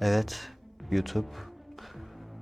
Evet, YouTube.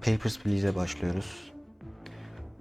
Papers, Please'e başlıyoruz.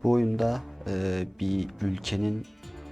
Bu oyunda e, bir ülkenin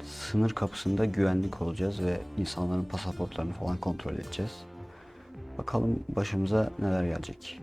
sınır kapısında güvenlik olacağız ve insanların pasaportlarını falan kontrol edeceğiz. Bakalım başımıza neler gelecek.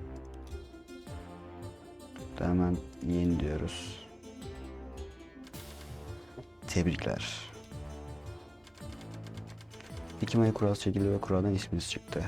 Hemen yeni diyoruz. Tebrikler. Ekim ayı kurası çekildi ve kuradan isminiz çıktı.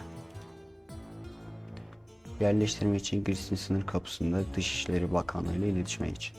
Yerleştirme için Gris'in sınır kapısında Dışişleri Bakanlığı ile iletişime için.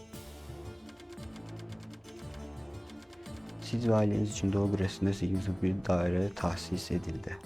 Siz ve aileniz için Doğu Gres'inde 8 bir daire tahsis edildi.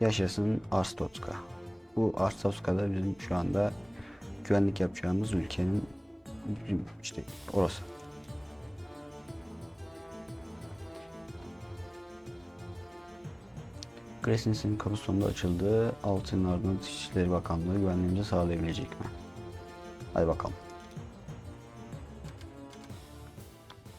Yaşasın Arstotska. Bu Arstotska da bizim şu anda güvenlik yapacağımız ülkenin işte orası. Gresens'in kapı sonunda açıldığı altın ardından Dışişleri Bakanlığı güvenliğimizi sağlayabilecek mi? Hadi bakalım.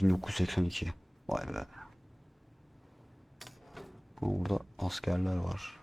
1982. Vay be. Burada askerler var.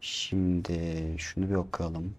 Şimdi şunu bir okuyalım.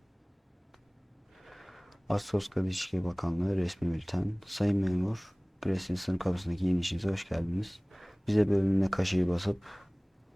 Arstoska Dışişleri Bakanlığı resmi bülten. Sayın memur, Gres'in sınır kapısındaki yeni işinize hoş geldiniz. Bize bölümüne kaşıyı basıp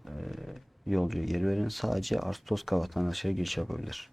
e, yolcuyu geri verin. Sadece Arstoska vatandaşları giriş yapabilir.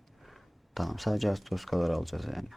Tamam, sadece Arstoskalar alacağız yani.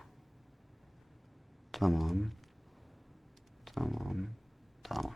Tamam. Tamam. Tamam.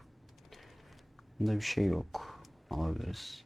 Bunda bir şey yok. Alabiliriz.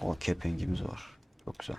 O kepengimiz var. Çok güzel.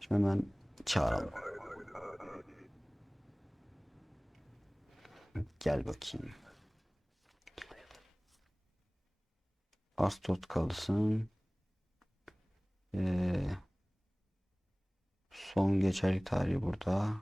Şimdi hemen çağıralım. Gel bakayım. Astot kalsın. Ee, son geçerlik tarihi burada.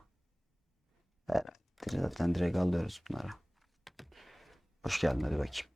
Herhalde zaten direkt alıyoruz bunları. Hoş geldin hadi bakayım.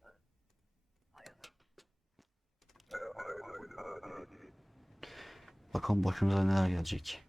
Bakalım başımıza neler gelecek.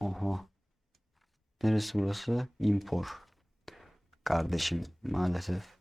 Oha. Neresi burası? Impor. Kardeşim maalesef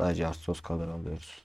sadece Astos kadar alıyoruz.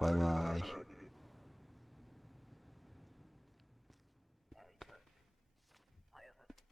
Bay bay.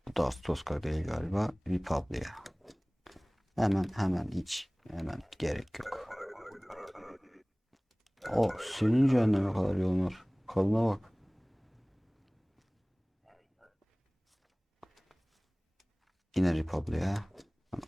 Bu da Astoska değil galiba. Republia. Hemen hemen hiç hemen gerek yok. O senin cehenneme kadar yolun var. Kalına bak. Yine Republic'e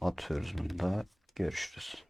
atıyoruz bunu da. Görüşürüz.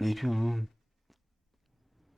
Ne diyorsun?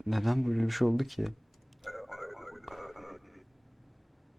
Neden böyle bir şey oldu ki?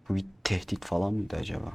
Bu bir tehdit falan mıydı acaba?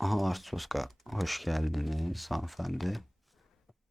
Aha Arstoska hoş geldiniz hanımefendi.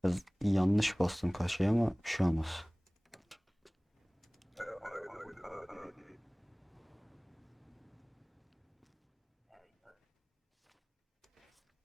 Biraz yanlış bastım kaşeyi ama bir şey olmaz.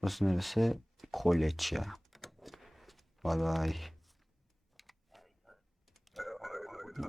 Burası neresi? Kolechya. Bay bay.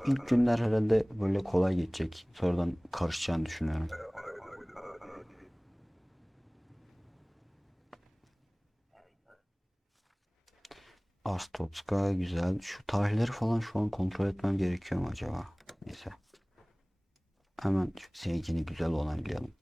İlk günler herhalde böyle kolay geçecek. Sonradan karışacağını düşünüyorum. Arstotska güzel. Şu tarihleri falan şu an kontrol etmem gerekiyor mu acaba? Neyse. Hemen seninkini güzel onaylayalım.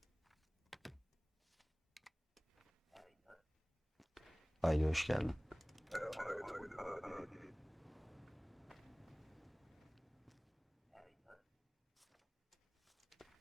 Haydi hoş geldin.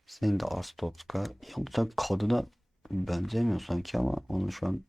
Senin de Arstotska. Yalnız sen kadına benzemiyor sanki ama onu şu an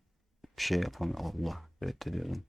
bir şey yapamıyor. Allah reddediyorum.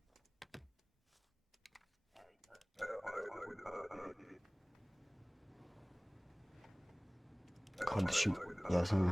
Kardeşim gelsene.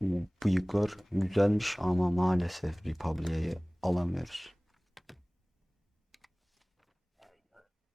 Bu bıyıklar güzelmiş ama maalesef Republia'yı alamıyoruz.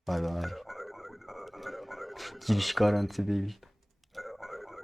Bay bay. Giriş garanti değil.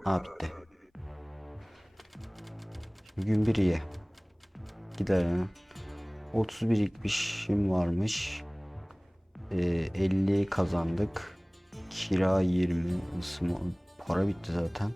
Ha bitti. Gün bir iyi. Gidelim. 30 birikmişim varmış. Ee, 50 kazandık. Kira 20. ısınma para bitti zaten.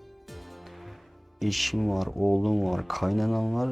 Eşim var, oğlum var, kaynanam var,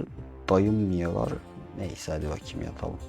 dayım niye var? Neyse hadi bakayım yatalım.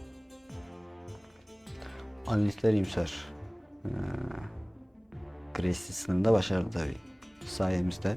Analistler imser. Ee, Gracie sınırında başardı tabii. Sayemizde.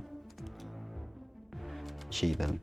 İşe gidelim.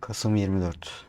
Kasım 24.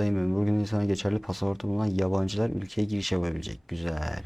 Sayın Memur, bugün insana geçerli pasaportu bulunan yabancılar ülkeye giriş yapabilecek. Güzel.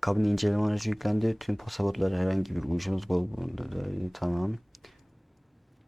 Kabin inceleme aracı yüklendi. Tüm pasaportlara herhangi bir uyuşmazlık olup bulundu. Ee, Tamam.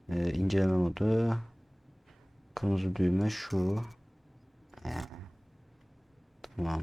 Ee, inceleme modu. Kırmızı düğme şu. Ee, Tamam.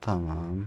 Tamam.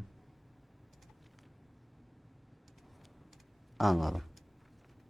Anladım.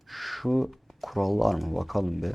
Şu kurallar mı? Bakalım bir.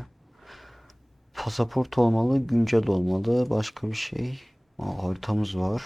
Pasaport olmalı, güncel olmalı. Başka bir şey. Aa, haritamız var.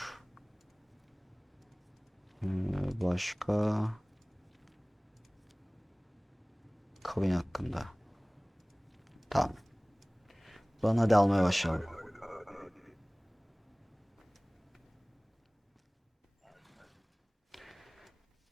Hmm, Başka. Kabin hakkında. Tamam. Zaman hadi almaya başlayalım.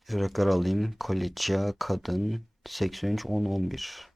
Evraklar alayım. Koleçya, kadın, 83, 10, 11.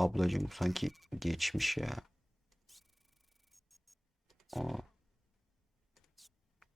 Ablacım sanki geçmiş ya. Aa.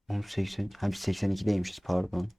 10, 80, ha biz 82'deymişiz pardon.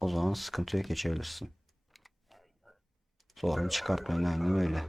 O zaman sıkıntı yok geçebilirsin. Zorunu çıkartmayın aynen öyle.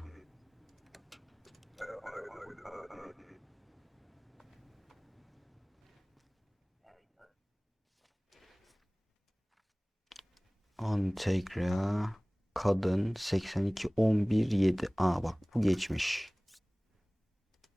Antegra kadın 82 11 7. Aa bak bu geçmiş.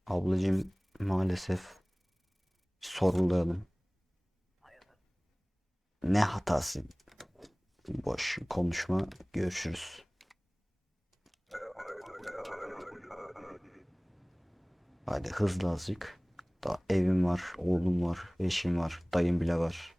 Ablacığım maalesef sorulayalım. Ne hatası? Boş konuşma. Görüşürüz. Hadi hızlı azıcık. Daha evim var, oğlum var, eşim var, dayım bile var.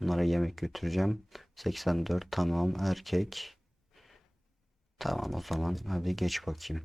Bunlara yemek götüreceğim. 84 tamam erkek. Tamam o zaman hadi geç bakayım.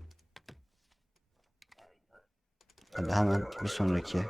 Hadi hemen bir sonraki.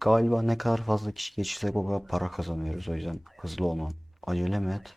Galiba ne kadar fazla kişi geçirsek o kadar para kazanıyoruz o yüzden hızlı olmam. Acele et?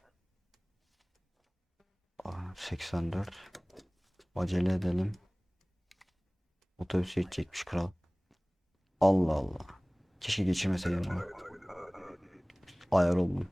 Aa, 84. Acele edelim. Otobüs geçecekmiş kral. Allah Allah. Keşke geçirmeseydim. Ayar oldum.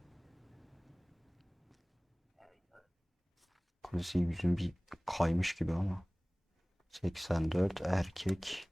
Kulesi yüzüm bir kaymış gibi ama. 84 erkek.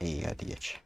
İyi hadi geç.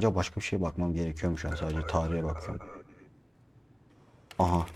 Ya başka bir şeye bakmam gerekiyormuş şu sadece tarihe bakıyorum. Aha.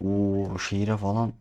Oo şehire falan.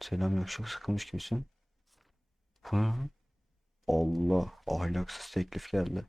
Selam yakışık sıkılmış gibisin. Lan? Allah ahlaksız teklif geldi.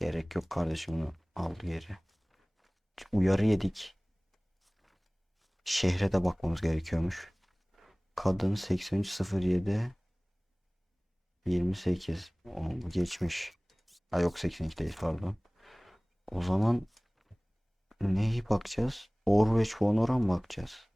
Gerek yok kardeşim bunu aldı geri. Uyarı yedik. Şehre de bakmamız gerekiyormuş. Kadın 8307 28. O, bu geçmiş. Ha yok 82'deyiz pardon. O zaman neyi bakacağız? Orveç Honor'a mı bakacağız?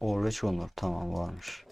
Orveç Honor tamam varmış.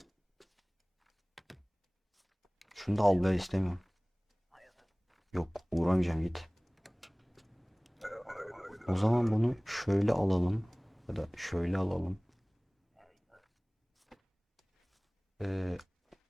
Şunu da al ver istemiyorum. Yok uğramayacağım git. O zaman bunu şöyle alalım. Ya da şöyle alalım. Ee,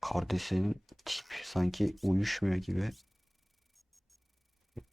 kardeşinin tip sanki uyuşmuyor gibi.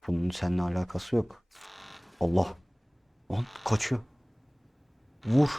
Bunun seninle alakası yok. Allah. Lan kaçıyor. Vur.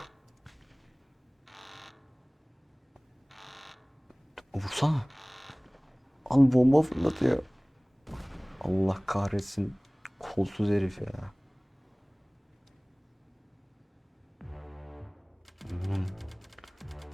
Vursana. Al bomba fırlatıyor. Allah kahretsin. Kolsuz herif ya.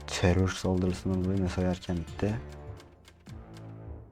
Terör saldırısından dolayı mesai erken bitti.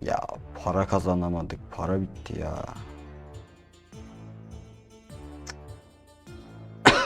Ya para kazanamadık. Para bitti ya.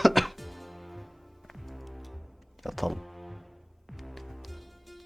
Yatalım.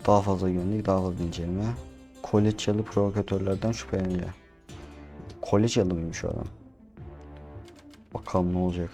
Daha fazla güvenlik, daha fazla inceleme. Kolekçyalı provokatörlerden şüpheleniyor. Kolekçyalı mıymış o adam? Bakalım ne olacak.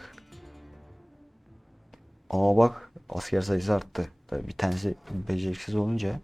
Aa bak asker sayısı arttı. Tabii bir tanesi beceriksiz olunca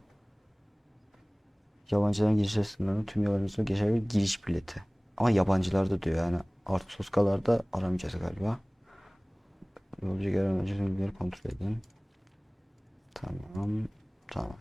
yabancıların giriş sınırlarını tüm yabancılara geçer bir giriş bileti. Ama yabancılarda diyor yani artı soskalarda aramayacağız galiba. Yolcu gelen önce kontrol edin. Tamam. Tamam.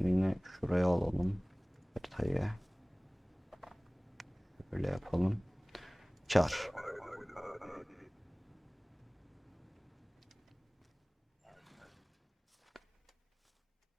Yine şuraya alalım. Haritayı. Böyle yapalım. Çağır.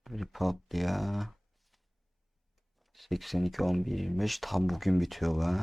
Republia 82 11 25 tam bugün bitiyor be.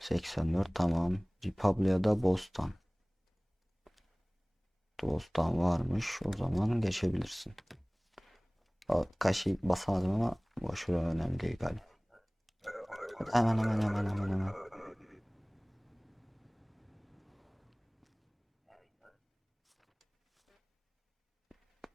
84 tamam. Republia'da Boston. Boston varmış. O zaman geçebilirsin. Kaşı basamadım ama boş ver önemli değil galiba. Hemen hemen hemen hemen hemen.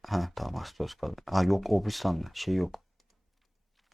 Ha tamam Astos kaldı. Ha yok Obristan'da şey yok.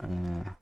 Ee,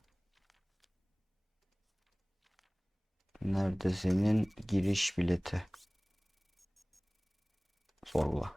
nerede senin giriş bileti? Sorgula.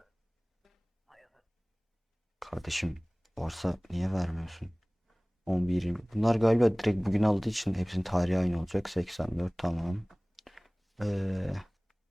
Kardeşim varsa niye vermiyorsun? 11 20. Bunlar galiba direkt bugün aldığı için hepsinin tarihi aynı olacak. 84 tamam. Ee,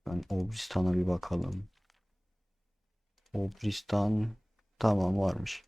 ben Obristan'a bir bakalım. Obristan tamam varmış.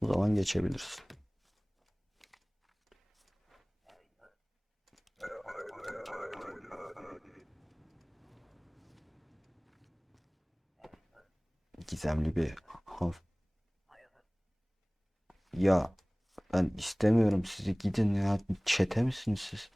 O zaman geçebiliriz. Gizemli bir. Ya ben istemiyorum sizi gidin ya. Çete misiniz siz?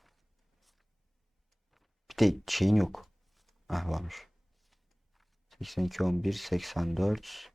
Bir de şeyin yok. Ah varmış. 82 11 84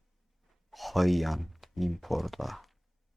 Hayyan imporda.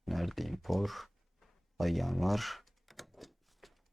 Nerede impor? Hayyan var.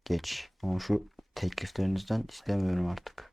Geç. Ama şu tekliflerinizden istemiyorum artık.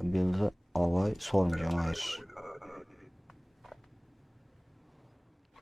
Bir yılda avay sormayacağım. Hayır.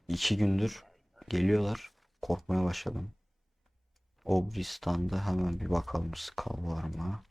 İki gündür geliyorlar. Korkmaya başladım. Obristan'da hemen bir bakalım skal var mı?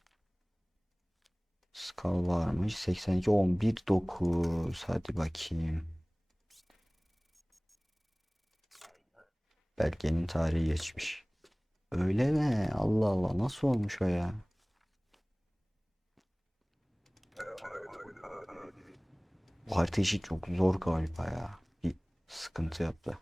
Skal varmış. 82 11 9. Hadi bakayım. Belgenin tarihi geçmiş. Öyle mi? Allah Allah nasıl olmuş o ya? Bu harita işi çok zor galiba ya. Bir sıkıntı yaptı.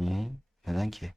Niye? Neden ki?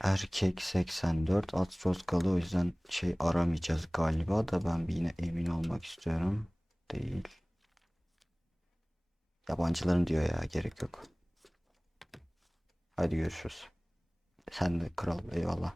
Erkek 84 Astroskalı o yüzden şey aramayacağız galiba da ben bir yine emin olmak istiyorum. Değil. Yabancıların diyor ya gerek yok. Hadi görüşürüz. Sen de kral eyvallah.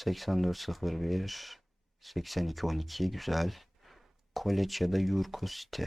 Seksen dört sıfır bir, seksen iki on iki güzel. College ya da Yurko City.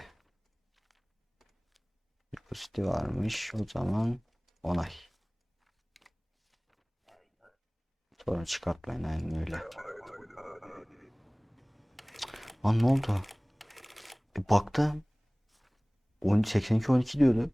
Yurko City varmış. O zaman onay. Sonra çıkartmayın aynen öyle. Lan ne oldu? E, baktım. 10 82 12 diyordu.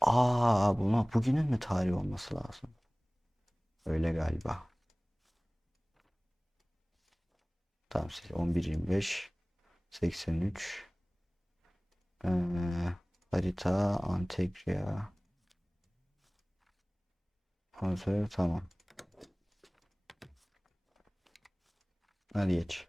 Aa buna bugünün mü tarihi olması lazım? Öyle galiba. Tamam 11 25 83 ee, harita Antegria Konser tamam. Hadi geç.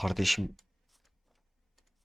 Kardeşim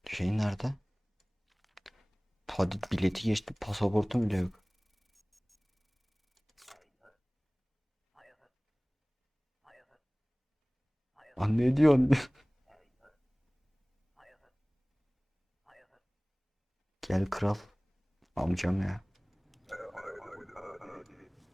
şeyin nerede? Hadi bileti geçti pasaportum bile yok. Lan ne diyorsun? Gel kral. Amcam ya.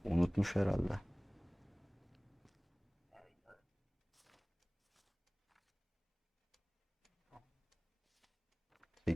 Unutmuş herhalde.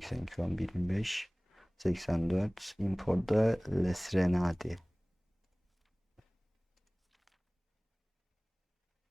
82 11 25 84 Imporda Lesrenadi.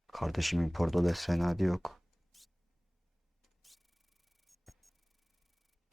Kardeşim Imporda Lesrenadi yok.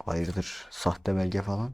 Hayırdır? Sahte belge falan?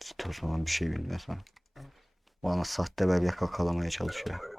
Git o zaman bir şey bilmiyorsan. Bana sahte belge kakalamaya çalışıyor.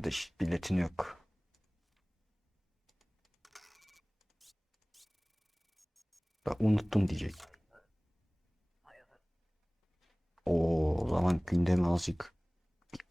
Kardeş biletin yok. Bak unuttum diyecek. O zaman gündemi azıcık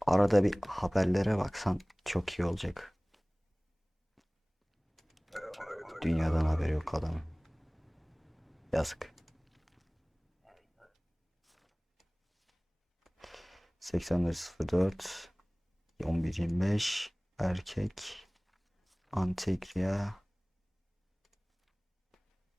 arada bir haberlere baksan çok iyi olacak. Dünyadan haberi yok adamın. Yazık. 8104 1125 erkek. Antegria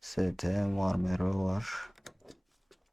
ST Marmero var.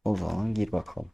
O zaman gir bakalım.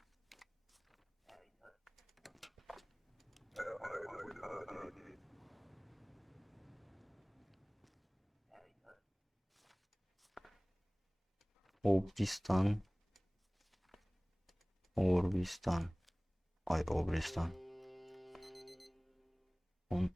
Obristan. Orbistan Ay Obristan On...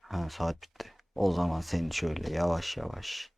Ha saat bitti. O zaman seni şöyle yavaş yavaş.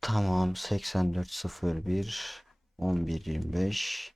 Tamam 8401 1125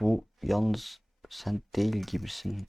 Bu yalnız sen değil gibisin.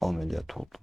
Ameliyat oldum.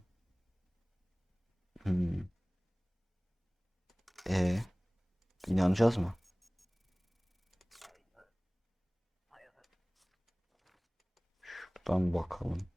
Hmm. E inanacağız mı? Şuradan bakalım.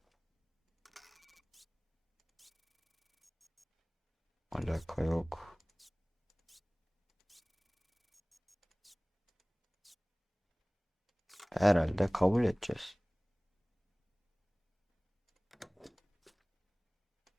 Alaka yok. Herhalde kabul edeceğiz.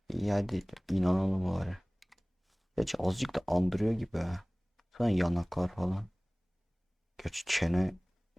İyi hadi inanalım bari. Gerçi azıcık da andırıyor gibi ha. Sana yanaklar falan. Gerçi çene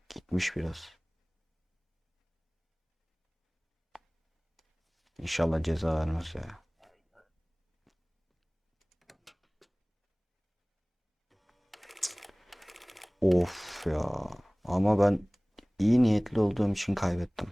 gitmiş biraz. İnşallah ceza vermez ya. Of ya. Ama ben iyi niyetli olduğum için kaybettim.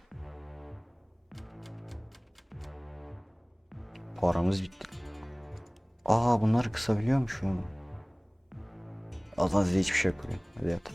Paramız bitti. Aa bunlar kısabiliyormuşum. Size hiçbir şey bugün. Hadi yat.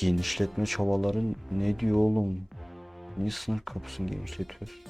Genişletme çabaları ne diyor oğlum? Niye sınır kapısını genişletiyoruz?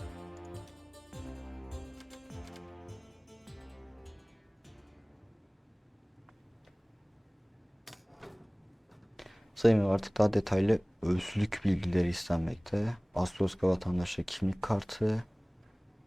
Sayın artık daha detaylı özlük bilgileri istenmekte. Astroska vatandaşlığı kimlik kartı,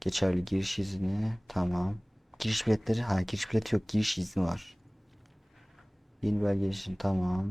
geçerli giriş izni, tamam. Giriş biletleri, ha giriş bileti yok, giriş izni var. Yeni belge için tamam.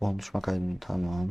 Konuşma kaydını tamam.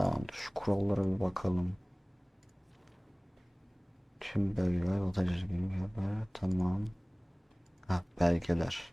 Tamamdır. Şu kurallara bir bakalım. Tüm belgeler, vatandaşlık kimlik haber, tamam. Ha belgeler.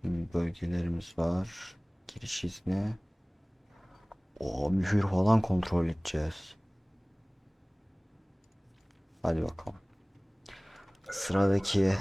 Hmm, Bölgelerimiz var. Giriş izni. O mühür falan kontrol edeceğiz. Hadi bakalım. Sıradaki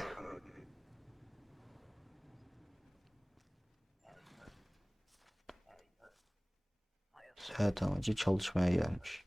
seyahat amacı çalışmaya gelmiş.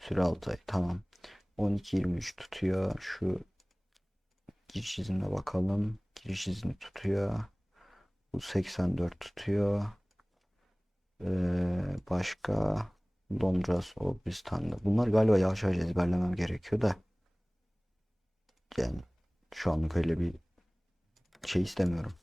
Süre 6 ay. Tamam. 12-23 tutuyor. Şu giriş iznine bakalım. Giriş izni tutuyor. Bu 84 tutuyor. Ee, başka Londras, Obristan'da. Bunlar galiba yavaş yavaş ezberlemem gerekiyor da. Yani şu anlık öyle bir şey istemiyorum.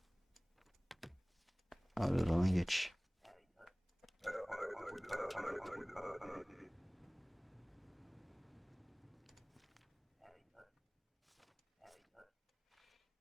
Abi o zaman geç.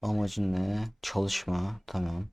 Amacın ne? Çalışma. Tamam.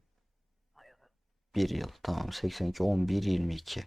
Bir yıl. Tamam. 82, 11, 22.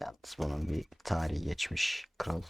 Yalnız bunun bir tarihi geçmiş. Kral.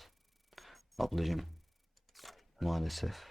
Ablacığım. Maalesef.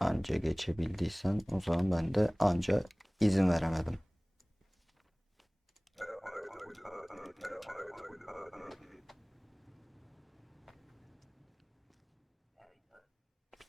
anca geçebildiysen o zaman ben de anca izin veremedim.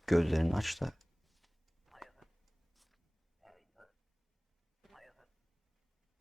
Gözlerini aç da.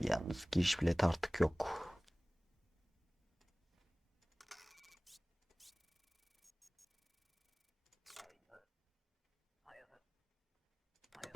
Yalnız giriş bileti artık yok.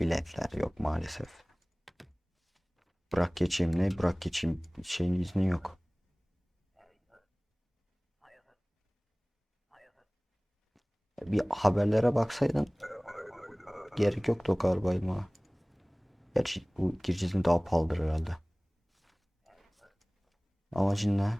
Biletler yok maalesef. Bırak geçeyim ne? Bırak geçeyim. Şeyin izni yok. Bir haberlere baksaydın gerek yoktu o kadar bayılmaya. Gerçi bu giriş izni daha pahalıdır herhalde. Amacın ne?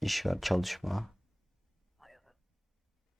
İş ver, çalışma.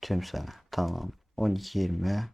Tüm sene. Tamam. 12-20.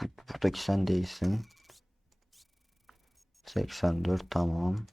Bu- Buradaki sen değilsin. 84 tamam.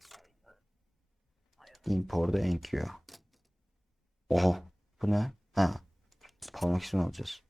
Import'da enkiyor. Oha. Bu ne? Ha. Parmak ismi alacağız.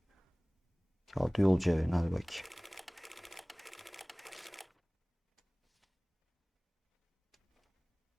Kağıdı yolcuya verin hadi bakayım.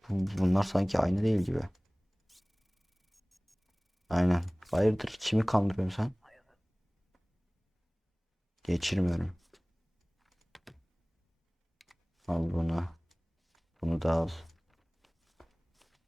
Bu- Bunlar sanki aynı değil gibi. Aynen. Hayırdır? Kimi kandırıyorsun sen? Geçirmiyorum. Al bunu. Bunu da al.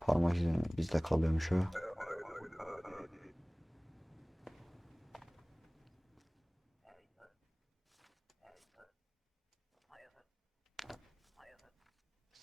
Parmak izi bizde kalıyormuş o.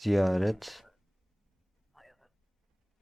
Ziyaret.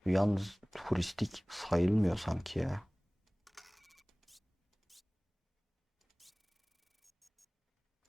Yalnız turistik sayılmıyor sanki ya.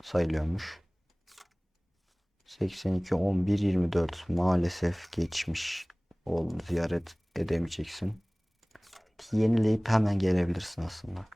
Sayılıyormuş. 82 11 24 maalesef geçmiş. Oğlum ziyaret edemeyeceksin. Yenileyip hemen gelebilirsin aslında.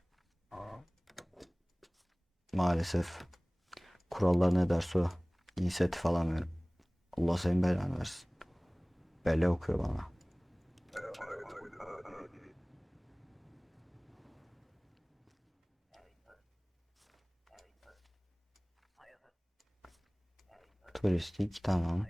Maalesef. Kurallar ne derse o. İnisiyatif alamıyorum. Allah senin belanı versin. Bele okuyor bana. Turistik tamam.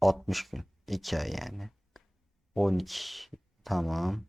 60 gün. 2 ay yani. 12 tamam.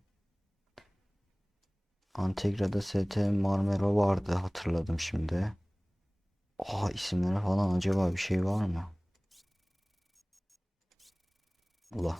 Antegra'da ST Marmero vardı hatırladım şimdi. Aa isimleri falan acaba bir şey var mı? Allah.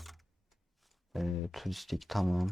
Ee, turistik tamam.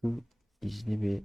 Şu izni bir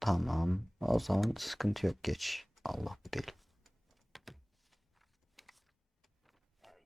tamam. O zaman sıkıntı yok geç. Allah bu değil.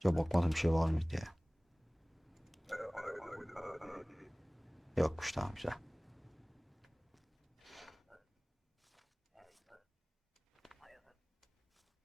Ya bakmadım bir şey var mı diye. Yokmuş tamam güzel.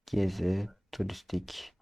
Gezi, turistik.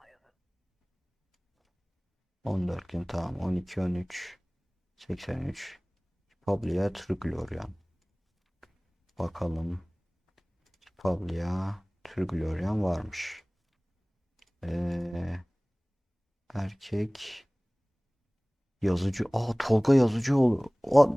14 gün tamam. 12, 13, 83. Pablia Triglavian. Bakalım. Pablia Triglavian varmış. Ee, erkek yazıcı. Aa Tolga Yazıcıoğlu. Aa,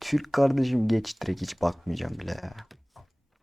Türk kardeşim geç direkt hiç bakmayacağım bile.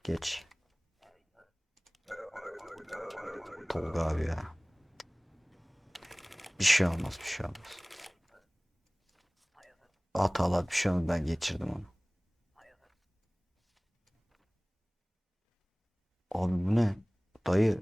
Geç. Tolga abi ya. Bir şey olmaz bir şey olmaz. Hatalar bir şey olmaz ben geçirdim onu. Abi bu ne? Dayı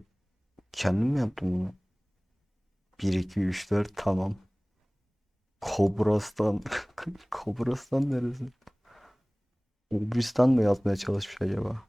kendim mi yaptım bunu? 1 2 3 4 tamam. Kobras'tan Kobras'tan neresi? Obristan mı yazmaya çalışmış acaba?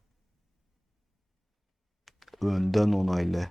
Önden onaylı.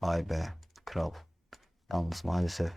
Ay be kral. Yalnız maalesef.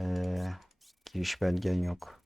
Ee, giriş belgen yok.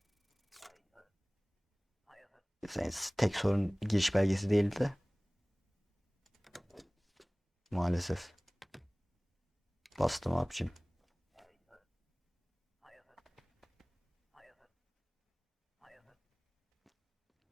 Senin tek sorun giriş belgesi değildi. Maalesef. Bastım abicim.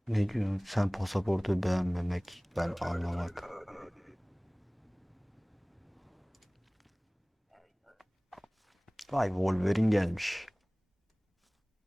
Ne diyorsun? Sen pasaportu beğenmemek, ben anlamak. Vay Wolverine gelmiş.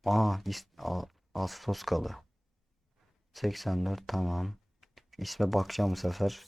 Aa, is- A- Ağustos kalı. 84 tamam. İsme bakacağım bu sefer.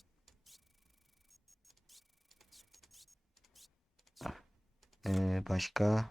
Ee, başka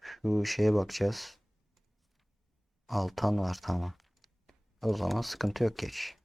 şu şeye bakacağız. Altan var tamam. O zaman sıkıntı yok geç.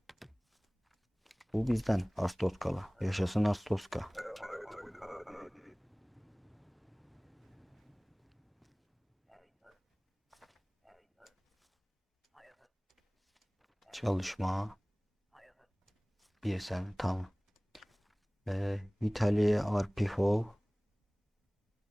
Bu bizden Arstotzkalı. Yaşasın Arstotzka. Çalışma. Bir sen tamam. Ee, Vitali Arpihov.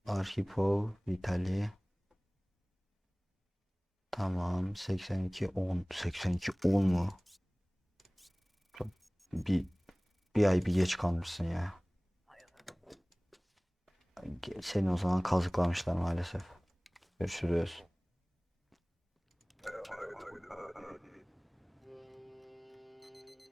Arhipov Vitali. Tamam 82 10 82 10 mu? Bir bir ay bir geç kalmışsın ya. Seni o zaman kazıklamışlar maalesef. Görüşürüz.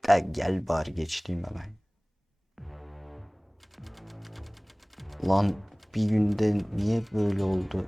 Ya gel bari geçtiğim hemen. Lan bir günde niye böyle oldu?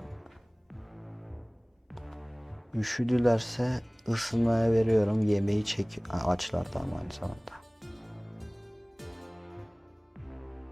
Üşüdülerse ısınmaya veriyorum. Yemeği çek... Açlar da aynı zamanda.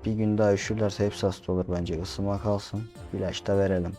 Bir gün daha üşürlerse hepsi hasta olur bence. Isınma kalsın. İlaç da verelim.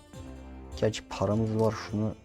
Gerçi paramız var şunu.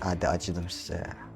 Hadi acıdım size ya.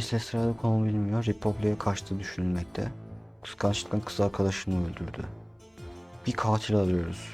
Winston sırada konu bilmiyor. Republic'e kaçtı düşünülmekte. Kıskançlıktan kız arkadaşını öldürdü. Bir katil arıyoruz.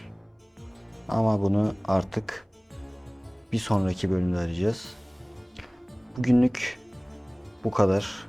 Ama bunu artık bir sonraki bölümde arayacağız. Bugünlük bu kadar.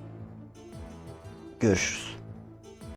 Görüşürüz.